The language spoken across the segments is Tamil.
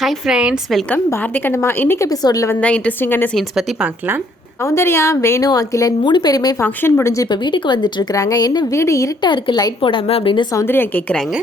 Hi friends welcome Bharathi Kannamma இன்றைக்கி எபிசோடில் வந்த இன்ட்ரெஸ்டிங்கான சீன்ஸ் பற்றி பார்க்கலாம். சௌந்தர்யா வேணு அகிலன் மூணு பேருமே ஃபங்க்ஷன் முடிஞ்சு இப்போ வீட்டுக்கு வந்துட்டு இருக்கிறாங்க. என்ன வீடு இருட்டாக இருக்குது லைட் போடாமல் அப்படின்னு சௌந்தர்யா கேட்குறாங்க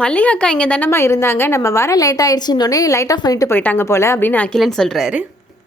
மல்லிகா அக்கா இங்கே தானம்மா இருந்தாங்க. நம்ம வர லேட் ஆயிடுச்சுன்னொடனே லைட் ஆஃப் பண்ணிட்டு போயிட்டாங்க போல அப்படின்னு அகிலன் சொல்கிறாரு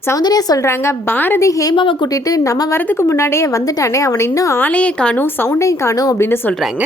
சௌந்தர்யா சொல்கிறாங்க பாரதி ஹேமாவை கூட்டிட்டு நம்ம வரதுக்கு முன்னாடியே வந்துட்டானே. அவனை இன்னும் ஆளையே காணும் சவுண்டையும் காணும் அப்படின்னு சொல்கிறாங்க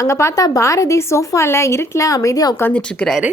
அங்கே பார்த்தா பாரதி சோஃபாவில் இருட்டில் அமைதியாக உட்காந்துட்டு இருக்கிறாரு.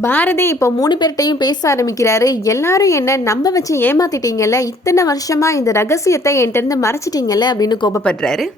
பாரதி இப்போ மூணு பேர்கிட்டையும் பேச ஆரம்பிக்கிறாரு. எல்லாரும் என்ன நம்ப வச்சு ஏமாத்திட்டீங்கல்ல? இத்தனை வருஷமா இந்த ரகசியத்தை என்கிட்டருந்து மறைச்சிட்டீங்கல்ல? அப்படின்னு கோபப்படுறாரு.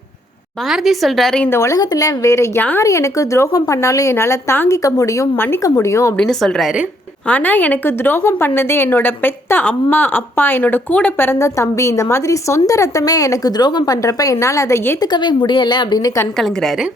பாரதி சொல்றாரு இந்த உலகத்துல வேற யார் எனக்கு துரோகம் பண்ணாலும் என்னால் தாங்கிக்க முடியும் மன்னிக்க முடியும் அப்படின்னு சொல்றாரு. ஆனா எனக்கு துரோகம் பண்ணது என்னோட பெத்த அம்மா அப்பா என்னோட கூட பிறந்த தம்பி இந்த மாதிரி சொந்த ரத்தமே எனக்கு துரோகம் பண்றப்ப என்னால் அதை ஏத்துக்கவே முடியலை அப்படின்னு கண் கலங்குறாரு.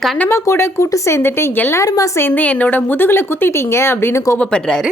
கண்ணம்மா கூட கூட்டு சேர்ந்துட்டு எல்லாருமா சேர்ந்து என்னோட முதுகில் குத்திட்டீங்க அப்படின்னு கோபப்படுறாரு.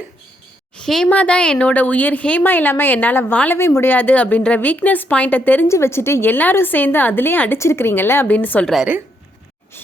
ஹேமா தான் என்னோட உயிர். ஹேமா இல்லாமல் என்னால் வாழவே முடியாது அப்படின்ற வீக்னஸ் பாயிண்ட்டை தெரிஞ்சு வச்சுட்டு எல்லாரும் சேர்ந்து அதுலேயே அடிச்சிருக்கிறீங்கல்ல அப்படின்னு சொல்கிறாரு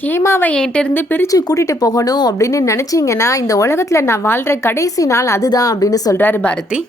ஹேமாவை என்கிட்டருந்து பிரித்து கூட்டிகிட்டு போகணும் அப்படின்னு நினச்சிங்கன்னா இந்த உலகத்தில் நான் வாழ்கிற கடைசி நாள் அதுதான் அப்படின்னு சொல்கிறாரு பாரதி.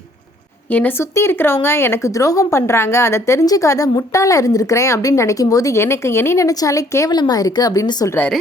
என்னை சுற்றி இருக்கிறவங்க எனக்கு துரோகம் பண்ணுறாங்க அதை தெரிஞ்சுக்காத முட்டாளாக இருந்திருக்கிறேன் அப்படின்னு நினைக்கும் போது எனக்கு என்னை நினச்சாலே கேவலமாக இருக்குது அப்படின்னு சொல்கிறாரு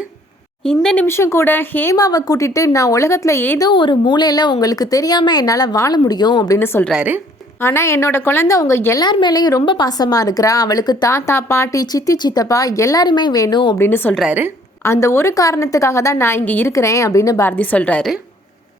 இந்த நிமிஷம் கூட ஹேமாவை கூட்டிட்டு நான் உலகத்தில் ஏதோ ஒரு மூலையில் உங்களுக்கு தெரியாமல் என்னால் வாழ முடியும் அப்படின்னு சொல்கிறாரு ஆனால் என்னோட குழந்தை அவங்க எல்லார் மேலேயும் ரொம்ப பாசமாக இருக்கிறா அவளுக்கு தாத்தா பாட்டி சித்தி சித்தப்பா எல்லாருமே வேணும் அப்படின்னு சொல்கிறாரு அந்த ஒரு காரணத்துக்காக தான் நான் இங்கே இருக்கிறேன் அப்படின்னு பாரதி சொல்கிறாரு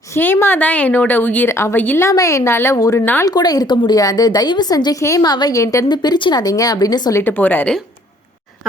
ஹேமா தான் என்னோட உயிர். அவள் இல்லாமல் என்னால் ஒரு நாள் கூட இருக்க முடியாது. தயவு செஞ்சு ஹேமாவை என்கிட்டருந்து பிரிச்சிடாதீங்க அப்படின்னு சொல்லிட்டு போகிறாரு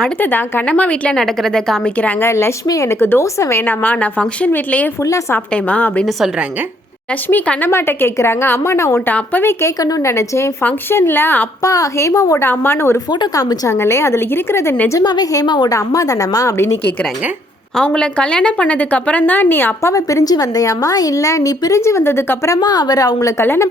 அடுத்ததாக கண்ணம்மா வீட்டில் நடக்கிறத காமிக்கிறாங்க. லக்ஷ்மி எனக்கு தோசை வேணாமா? நான் ஃபங்க்ஷன் வீட்லேயே ஃபுல்லாக சாப்பிட்டேம்மா அப்படின்னு சொல்கிறாங்க லக்ஷ்மி கண்ணம்மாட்ட கேட்குறாங்க அம்மா நான் உன்ட்ட அப்போவே கேட்கணும்னு நினச்சேன். ஃபங்க்ஷனில் அப்பா ஹேமாவோட அம்மான்னு ஒரு ஃபோட்டோ காமிச்சாங்களே அதில் இருக்கிறது நிஜமாவே ஹேமாவோட அம்மா தானம்மா அப்படின்னு கேட்குறாங்க அவங்கள கல்யாணம் பண்ணதுக்கு அப்புறம் தான் நீ அப்பாவை பிரிஞ்சு வந்தையாமா இல்லை நீ பிரிஞ்சு வந்ததுக்கு அப்புறமா அவர் அவங்கள கல்யாணம்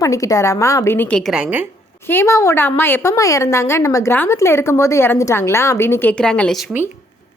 பண்ணிக்கிட்டாராமா அப்படின்னு கேட்குறாங்க ஹேமாவோட அம்மா எப்பம்மா இறந்தாங்க? நம்ம கிராமத்தில் இருக்கும்போது இறந்துட்டாங்களா? அப்படின்னு கேட்குறாங்க லட்சுமி.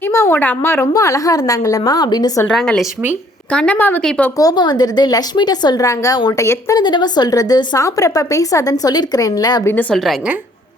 ஹேமாவோட அம்மா ரொம்ப அழகாக இருந்தாங்கல்லம்மா? அப்படின்னு சொல்கிறாங்க லட்சுமி. கண்ணம்மாவுக்கு இப்போ கோபம் வந்துடுது லக்ஷ்மிகிட்ட சொல்கிறாங்க உன்கிட்ட எத்தனை தடவை சொல்கிறது சாப்பிட்றப்ப பேசாதன்னு சொல்லியிருக்கிறேன்ல? அப்படின்னு சொல்கிறாங்க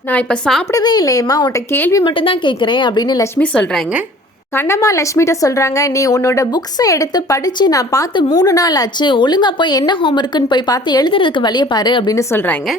நான் இப்போ சாப்பிடவே இல்லையம்மா. உன்கிட்ட கேள்வி மட்டும்தான் கேட்குறேன் அப்படின்னு லக்ஷ்மி சொல்கிறாங்க கண்ணம்மா லட்சுமிகிட்ட சொல்கிறாங்க நீ உன்னோட புக்ஸை எடுத்து படித்து நான் பார்த்து மூணு நாள் ஆச்சு ஒழுங்காக போய் என்ன ஹோம் ஒர்க்குன்னு போய் பார்த்து எழுதுறதுக்கு வழியை பாரு அப்படின்னு சொல்கிறாங்க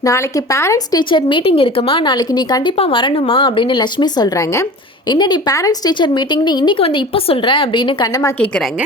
நாளைக்கு பேரண்ட்ஸ் டீச்சர் மீட்டிங் இருக்குமா? நாளைக்கு நீ கண்டிப்பாக வரணுமா? அப்படின்னு லக்ஷ்மி சொல்கிறாங்க என்னடி பேரண்ட்ஸ் டீச்சர் மீட்டிங்னு இன்றைக்கி வந்து இப்போ சொல்கிற அப்படின்னு கண்ணம்மா கேட்குறாங்க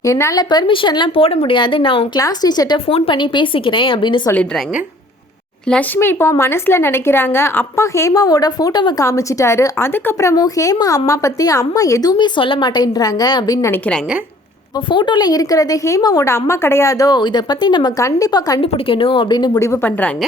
என்னால் பெர்மிஷன்லாம் போட முடியாது. நான் உன் கிளாஸ் டீச்சர்கிட்ட ஃபோன் பண்ணி பேசிக்கிறேன் அப்படின்னு சொல்லிடுறாங்க. லக்ஷ்மி இப்போ மனசில் நினைக்கிறாங்க அப்பா ஹேமாவோட ஃபோட்டோவை காமிச்சிட்டாரு. அதுக்கப்புறமும் ஹேமா அம்மா பற்றி அம்மா எதுவுமே சொல்ல மாட்டேன்றாங்க அப்படின்னு நினைக்கிறாங்க. இப்போ ஃபோட்டோவில் இருக்கிறது ஹேமாவோட அம்மா கிடையாதோ? இதை பற்றி நம்ம கண்டிப்பாக கண்டுபிடிக்கணும் அப்படின்னு முடிவு பண்ணுறாங்க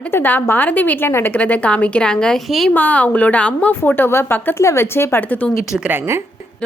அடுத்ததாக பாரதி வீட்டில் நடக்கிறத காமிக்கிறாங்க. ஹேமா அவங்களோட அம்மா ஃபோட்டோவை பக்கத்தில் வச்சே படுத்து தூங்கிட்டு இருக்கிறாங்க.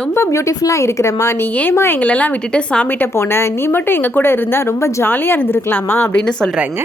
ரொம்ப பியூட்டிஃபுல்லாக இருக்கிறம்மா. நீ ஏமா எங்களெல்லாம் விட்டுட்டு சாமிகிட்ட போன? நீ மட்டும் எங்கள் கூட இருந்தால் ரொம்ப ஜாலியாக இருந்திருக்கலாமா அப்படின்னு சொல்கிறாங்க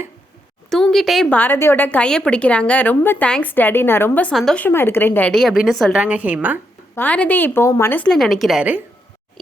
தூங்கிட்டே பாரதியோட கையை பிடிக்கிறாங்க. ரொம்ப தேங்க்ஸ் டேடி நான் ரொம்ப சந்தோஷமாக இருக்கிறேன் டேடி அப்படின்னு சொல்கிறாங்க ஹேமா. பாரதி இப்போது மனசில் நினைக்கிறாரு.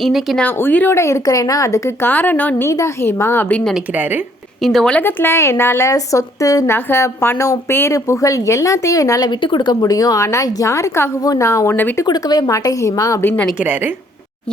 இன்னைக்கு நான் உயிரோட இருக்கிறேன்னா அதுக்கு காரணம் நீதா ஹேமா அப்படின்னு நினைக்கிறாரு. இந்த உலகத்தில் என்னால் சொத்து நகை பணம் பேரு புகழ் எல்லாத்தையும் என்னால் விட்டு கொடுக்க முடியும். ஆனால் யாருக்காகவும் நான் உன்னை விட்டு கொடுக்கவே மாட்டேன் ஹேமா அப்படின்னு நினைக்கிறாரு.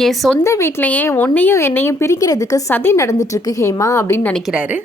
என் சொந்த வீட்லேயே உன்னையும் என்னையும் பிரிக்கிறதுக்கு சதி நடந்துட்டுருக்கு ஹேமா அப்படின்னு நினைக்கிறாரு.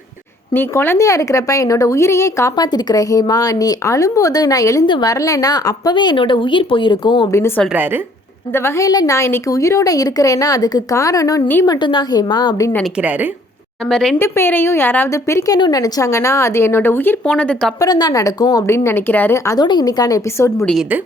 நீ குழந்தையா இருக்கிறப்ப என்னோட உயிரையே காப்பாத்திருக்கிற ஹேமா. நீ அழும்போது நான் எழுந்து வரலைன்னா அப்பவே என்னோட உயிர் போயிருக்கும் அப்படின்னு சொல்றாரு. இந்த வகையில் நான் இன்னைக்கு உயிரோட இருக்கிறேன்னா அதுக்கு காரணம் நீ மட்டும்தான் ஹேமா அப்படின்னு நினைக்கிறாரு. நம்ம ரெண்டு பேரையும் யாராவது பிரிக்கணும்னு நினச்சாங்கன்னா அது என்னோட உயிர் போனதுக்கு அப்புறம் தான் நடக்கும் அப்படின்னு நினைக்கிறாரு. அதோட இன்னைக்கான எபிசோட் முடியுது.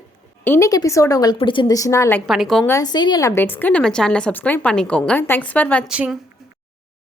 இன்னைக்கு எபிசோட் உங்களுக்கு பிடிச்சிருந்துச்சுன்னா லைக் பண்ணிக்கோங்க. சீரியல் அப்டேட்ஸ்க்கு நம்ம சேனலை சப்ஸ்கிரைப் பண்ணிக்கோங்க. தேங்க்ஸ் ஃபார் வாட்சிங்